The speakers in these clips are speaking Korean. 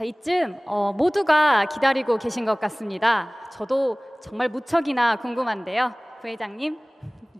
자, 이쯤 어, 모두가 기다리고 계신 것 같습니다. 저도 정말 무척이나 궁금한데요. 부회장님.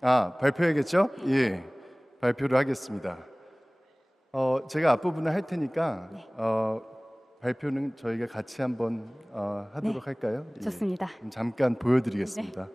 아 발표해야겠죠? 예, 발표를 하겠습니다. 어, 제가 앞부분을 할 테니까 어, 발표는 저희가 같이 한번 어, 하도록 할까요? 예. 좋습니다. 잠깐 보여드리겠습니다.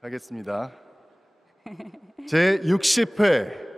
가겠습니다. 제 60회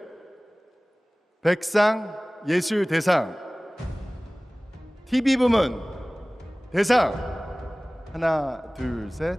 백상 예술 대상. TV 부문 대상. 하나 둘 셋.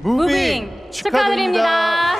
무빙, 무빙 축하드립니다.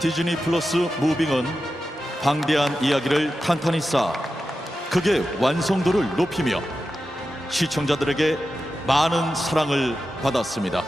디즈니 플러스 무빙은 방대한 이야기를 탄탄히 쌓아 극의 완성도를 높이며 시청자들에게 많은 사랑을 받았습니다.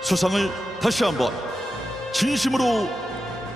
수상을 다시 한번 진심으로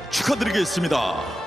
축하드리겠습니다.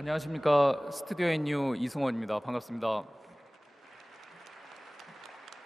안녕하십니까 스튜디오 NU 이승원입니다. 반갑습니다.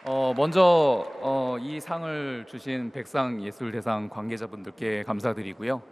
어, 먼저 어, 이 상을 주신 백상 예술대상 관계자분들께 감사드리고요.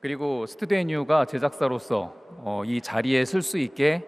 그리고 스튜디오 NU가 제작사로서 어, 이 자리에 쓸수 있게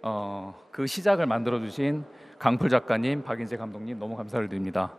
어, 그 시작을 만들어 주신 강풀 작가님, 박인재 감독님 너무 감사를 드립니다.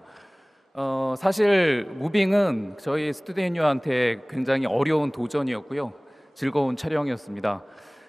어, 사실 무빙은 저희 스튜디오 NU한테 굉장히 어려운 도전이었고요. 즐거운 촬영이었습니다.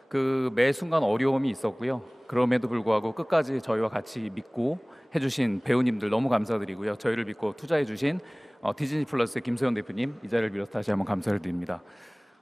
그 매 순간 어려움이 있었고요. 그럼에도 불구하고 끝까지 저희와 같이 믿고 해주신 배우님들 너무 감사드리고요. 저희를 믿고 투자해주신 어, 디즈니 플러스의 김소연 대표님 이 자리를 빌어서 다시 한번 감사를 드립니다.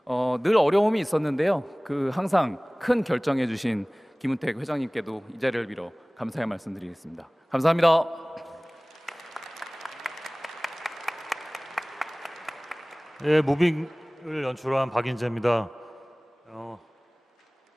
어, 늘 어려움이 있었는데요. 그 항상 큰 결정해주신 김은택 회장님께도 이 자리를 빌어 감사의 말씀드리겠습니다. 감사합니다. 예, 무빙을 연출한 박인재입니다.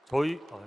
어, 저희 아,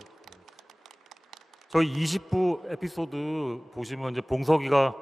저희 20부 에피소드 보시면 이제 봉석이가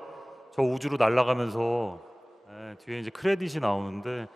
저 우주로 날아가면서 예, 뒤에 이제 크레딧이 나오는데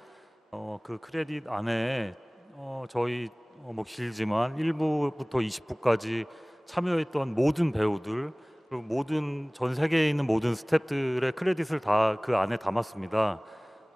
어, 그 크레딧 안에 어, 저희 어, 뭐 길지만 1부부터 20부까지 참여했던 모든 배우들 그리고 모든 전 세계에 있는 모든 스태프들의 크레딧을 다 그 안에 담았습니다.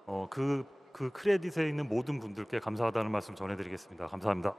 어, 그, 그 크레딧에 있는 모든 분들께 감사하다는 말씀 전해드리겠습니다. 감사합니다.